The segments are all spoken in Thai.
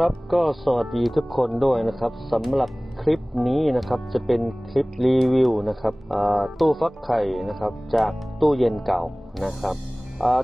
ครับก็สวัสดีทุกคนด้วยนะครับสำหรับคลิปนี้นะครับจะเป็นคลิปรีวิวนะครับตู้ฟักไข่นะครับจากตู้เย็นเก่านะครับ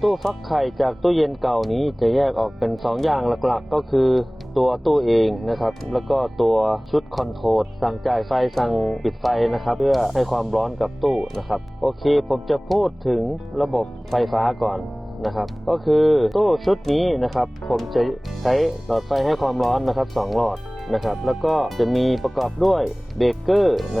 ตู้ฟักไข่จากตู้เย็นเก่านี้จะแยกออกเป็น 2 อย่างหลักๆ ก็คือตัวตู้เองนะครับแล้วก็ตัวชุดคอนโทรลสั่งจ่ายไฟสั่งปิดไฟนะครับ เพื่อให้ความร้อนกับตู้นะครับ โอเค ผมจะพูดถึงระบบไฟฟ้าก่อน นะครับ ก็คือตู้ชุดนี้นะครับ ผมจะใช้หลอดไฟให้ความร้อนนะครับ 2 หลอด นะครับแล้วก็จะมีประกอบด้วยเบเกอร์น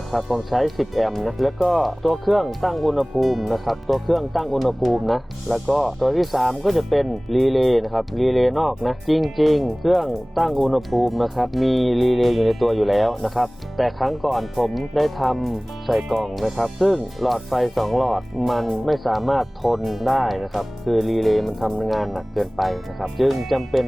ะครับผมใช้ 10 แอมป์นะแล้วก็ตัวเครื่องตั้งอุณหภูมินะครับตัวเครื่องตั้งอุณหภูมินะแล้วก็ตัวที่ 3 ก็จะเป็นรีเลย์นะครับรีเลย์นอกนะจริง ๆ เครื่องตั้งอุณหภูมินะครับมีรีเลย์อยู่ในตัวอยู่แล้วนะครับแต่ครั้งก่อนผมได้ทำใส่กล่องนะครับ ซึ่งหลอดไฟ 2 หลอดมันไม่สามารถทนได้นะครับคือรีเลย์มันทำงานหนักเกินไปนะครับจึงจำเป็น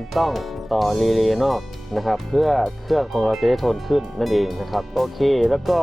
ต้องต่อรีเลย์นอก นะครับ เพื่อเครื่องของเราจะได้ทนขึ้นนั่นเองนะครับโอเค แล้วก็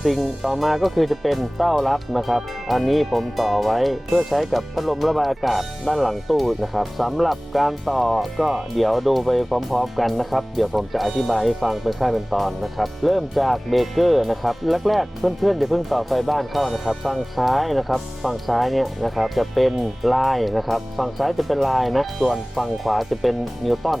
สิ่งต่อมาก็คือจะเป็นเต้ารับนะครับ อันนี้ผมต่อไว้เพื่อใช้กับพัดลมระบายอากาศด้านหลังตู้นะครับสำหรับการต่อก็เดี๋ยวดูไปพร้อม ๆ กันนะครับ เดี๋ยวผมจะอธิบายให้ฟังเป็นขั้นเป็นตอนนะครับ เริ่มจากเบรกเกอร์นะครับแรกๆ เพื่อนๆอย่าเพิ่งต่อไฟบ้านเข้านะครับฝั่งซ้ายนะครับฝั่งซ้ายเนี่ยนะครับจะเป็นลายนะครับฝั่งซ้ายจะเป็นลายนะส่วนฝั่งขวาจะเป็นนิวตัน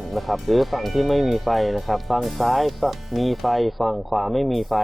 นะครับหรือฝั่งที่ไม่มีไฟนะครับ ฝั่งซ้ายมีไฟฝั่งขวาไม่มีไฟ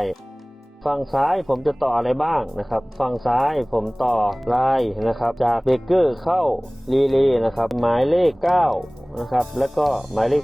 ฝั่งซ้ายผมจะต่ออะไรบ้างนะครับ ฝั่งซ้ายผมต่อลายนะครับ จากเบเกอร์เข้ารีเลย์นะครับ หมายเลข 9 นะครับ แล้วก็หมายเลข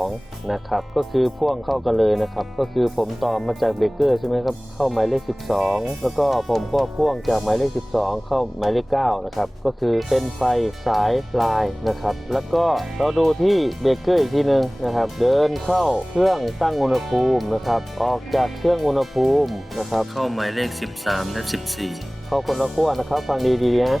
12 นะครับ ก็คือพ่วงเข้ากันเลยนะครับ ก็คือผมต่อมาจากเบเกอร์ใช่ไหมครับ เข้าหมายเลข 12 แล้วก็ผมก็พ่วงจากหมายเลข 12 เข้าหมายเลข 9 นะครับ ก็คือเป็นไฟสายลายนะครับ แล้วก็เราดูที่เบเกอร์อีกทีหนึ่งนะครับ เดินเข้าเครื่องตั้งอุณหภูมินะครับ ออกจากเครื่องอุณหภูมินะครับ เข้าหมายเลข 13 และ 14 เข้าคนละขั้วนะครับ ฟังดีๆนะ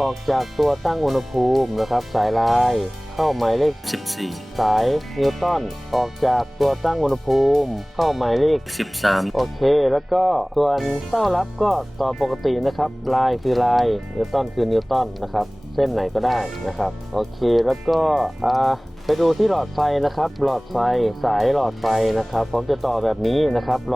ออกจากตัวตั้งอุณหภูมินะครับ สายลายเข้าหมายเลข 14 สายนิวตันออกจากตัวตั้งอุณหภูมิ เข้าหมายเลข 13 โอเค แล้วก็ส่วนเต้ารับก็ต่อปกตินะครับ ลายคือลายนิวตันคือนิวตันนะครับ เส้นไหนก็ได้นะครับ โอเคแล้วก็อ่า ไปดูที่หลอดไฟนะครับ หลอดไฟสายหลอดไฟนะครับ ผมจะต่อแบบนี้นะครับ หล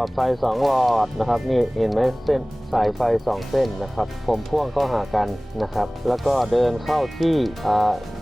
อดไฟ 2 หลอดนะครับ นี่เห็นไหมเส้นสายไฟ 2 เส้นนะครับ ผมพ่วงเข้าหากันนะครับ แล้วก็เดินเข้าที่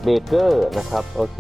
เบรกเกอร์นะครับโอเค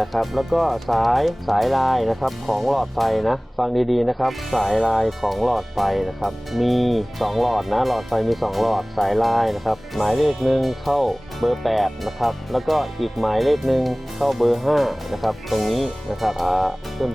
นะครับ แล้วก็สายสายลายนะครับของหลอดไฟนะฟังดีๆนะครับ สายลายของหลอดไฟนะครับ มี 2 หลอดนะหลอดไฟมี 2 หลอดสายลายนะครับ หมายเลขหนึ่งเข้าเบอร์8นะครับแล้วก็อีกหมายเลขหนึ่งเข้าเบอร์5นะครับ ตรงนี้นะครับอ่า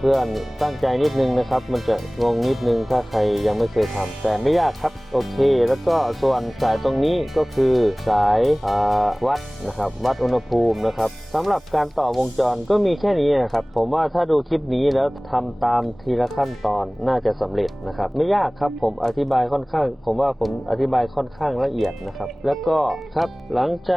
เพื่อนๆตั้งใจนิดนึงนะครับ มันจะงงนิดนึงถ้าใครยังไม่เคยทำแต่ไม่ยากครับโอเค แล้วก็ส่วนสายตรงนี้ก็คือสายอ่าวัดนะครับ วัดอุณหภูมินะครับสำหรับการต่อวงจรก็มีแค่นี้นะครับ ผมว่าถ้าดูคลิปนี้แล้วทำตามทีละขั้นตอนน่าจะสำเร็จนะครับ ไม่ยากครับผมอธิบายค่อนข้าง ผมว่าผมอธิบายค่อนข้างละเอียดนะครับ แล้วก็ครับหลังจ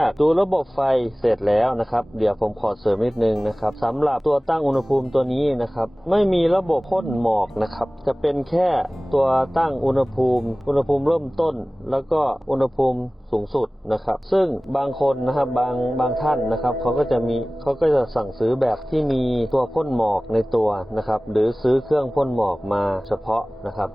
ากดูระบบไฟเสร็จแล้วนะครับ เดี๋ยวผมขอเสริมนิดนึงนะครับสำหรับตัวตั้งอุณหภูมิตัวนี้นะครับ ไม่มีระบบพ่นหมอกนะครับ จะเป็นแค่ตัวตั้งอุณหภูมิ อุณหภูมิเริ่มต้น แล้วก็อุณหภูมิ สูงสุดนะครับ ซึ่งบางคนนะครับบางบางท่านนะครับเขาก็จะมีเขาก็จะสั่งซื้อแบบที่มีตัวพ่นหมอกในตัวนะครับ หรือซื้อเครื่องพ่นหมอกมาเฉพาะนะครับ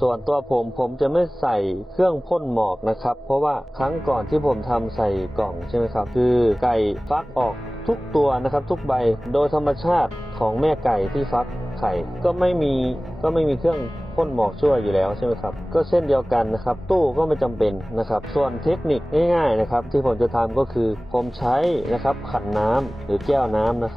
ส่วนตัวผมผมจะไม่ใส่เครื่องพ่นหมอกนะครับ เพราะว่าครั้งก่อนที่ผมทำใส่กล่องใช่ไหมครับคือไก่ฟักออกทุกตัวนะครับ ทุกใบโดยธรรมชาติของแม่ไก่ที่ฟักไข่ก็ไม่มีก็ไม่มีเครื่อง พ่นหมอกช่วยอยู่แล้วใช่ไหมครับ ก็เช่นเดียวกันนะครับ ตู้ก็ไม่จำเป็นนะครับ ส่วนเทคนิคง่ายๆนะครับ ที่ผมจะทำก็คือผมใช้นะครับขันน้ำหรือแก้วน้ำนะค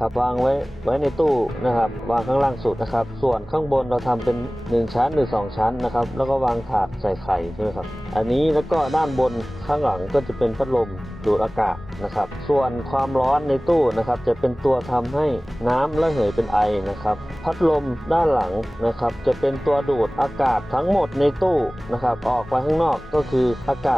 รับวางไว้ไว้ในตู้นะครับวางข้างล่างสุดนะครับ ส่วนข้างบนเราทำเป็น 1 ชั้นหรือ 2 ชั้นนะครับ แล้วก็วางถาดใส่ไข่ใช่ไหมครับ อันนี้แล้วก็ด้านบนข้างหลังก็จะเป็นพัดลม ดูดอากาศนะครับ ส่วนความร้อนในตู้นะครับจะเป็นตัวทำให้น้ำระเหยเป็นไอนะครับ พัดลมด้านหลังนะครับ จะเป็นตัวดูดอากาศทั้งหมดในตู้นะครับ ออกไปข้างนอกก็คืออากา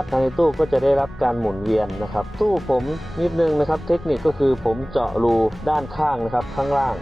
ศภายในตู้ก็จะได้รับการหมุนเวียนนะครับ ตู้ผมนิดนึงนะครับ เทคนิคก็คือผมเจาะรูด้านข้างนะครับข้างล่าง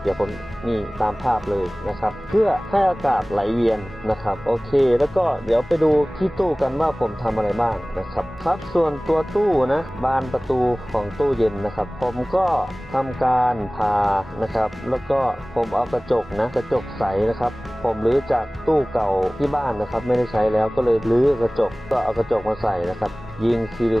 เดี๋ยวผมนี่ตามภาพเลยนะครับ เพื่อให้อากาศไหลเวียนนะครับ โอเค แล้วก็เดี๋ยวไปดูที่ตู้กันว่าผมทำอะไรบ้างนะครับ ครับส่วนตัวตู้นะบานประตูของตู้เย็นนะครับ ผมก็ทำการทานะครับ แล้วก็ผมเอากระจกนะกระจกใสนะครับผมรื้อจากตู้เก่าที่บ้านนะครับ ไม่ได้ใช้แล้วก็เลยรื้อกระจกก็เอากระจกมาใส่นะครับ ยิงซิลิ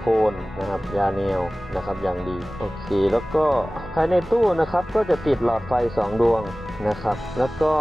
โคนนะครับ ยาแนวนะครับอย่างดีโอเคแล้วก็ภายในตู้นะครับก็จะติดหลอดไฟ 2 ดวงนะครับ แล้วก็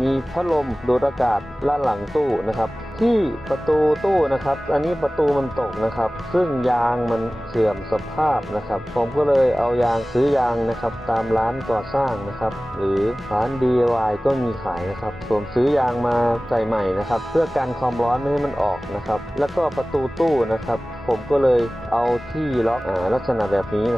มีพัดลมดูดอากาศด้านหลังตู้นะครับ ที่ประตูตู้นะครับ อันนี้ประตูมันตกนะครับ ซึ่งยางมันเสื่อมสภาพนะครับ ผมก็เลยเอายางซื้อยางนะครับ ตามร้านก่อสร้างนะครับ หรือร้าน DIY ก็มีขายนะครับผมซื้อยางมาใส่ใหม่นะครับ เพื่อกันความร้อนไม่ให้มันออกนะครับ แล้วก็ประตูตู้นะครับ ผมก็เลยเอาที่ล็อกอลักษณะแบบนี้น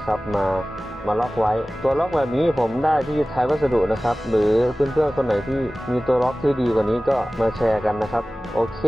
ะครับมามาล็อกไว้ ตัวล็อกแบบนี้ผมได้ที่ไทยวัสดุนะครับ หรือเพื่อนๆคนไหนที่มีตัวล็อกที่ดีกว่านี้ก็มาแชร์กันนะครับโอเค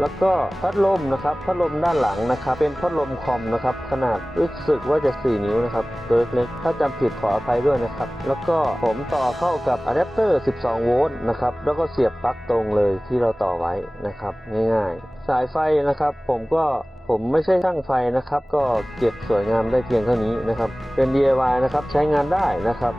แล้วก็พัดลมนะครับพัดลมด้านหลังนะครับ เป็นพัดลมคอมนะครับ ขนาดรู้สึกว่าจะ 4 นิ้วนะครับตัวเล็กๆถ้าจำผิดขออภัยด้วยนะครับ แล้วก็ผมต่อเข้ากับอะแดปเตอร์ 12 โวลต์นะครับ แล้วก็เสียบปลั๊กตรงเลยที่เราต่อไว้นะครับ ง่ายๆ สายไฟนะครับ ผมก็ ผมไม่ใช่ช่างไฟนะครับ ก็เก็บสวยงามได้เพียงเท่านี้นะครับ เป็น DIY นะครับใช้งานได้นะครับ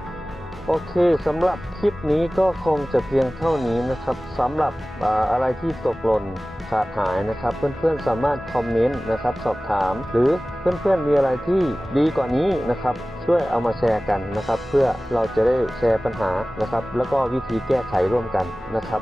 โอเคสำหรับคลิปนี้ก็คงจะเพียงเท่านี้นะครับสำหรับออะไรที่ตกหล่นขาดหายนะครับ เพื่อนๆสามารถคอมเมนต์นะครับ สอบถาม หรือเพื่อนๆมีอะไรที่ดีกว่านี้นะครับ ช่วยเอามาแชร์กันนะครับ เพื่อเราจะได้แชร์ปัญหานะครับ แล้วก็วิธีแก้ไขร่วมกันนะครับ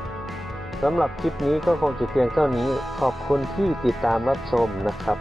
สำหรับคลิปนี้ก็คงจะเพียงเท่านี้ ขอบคุณที่ติดตามรับชมนะครับ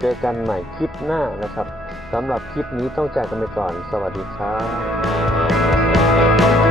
เจอกันใหม่คลิปหน้านะครับสำหรับคลิปนี้ต้องจากกันไปก่อน สวัสดีครั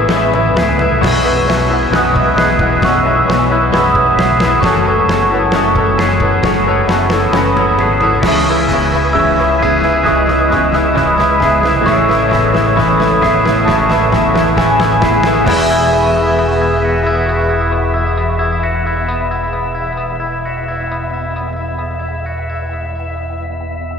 บ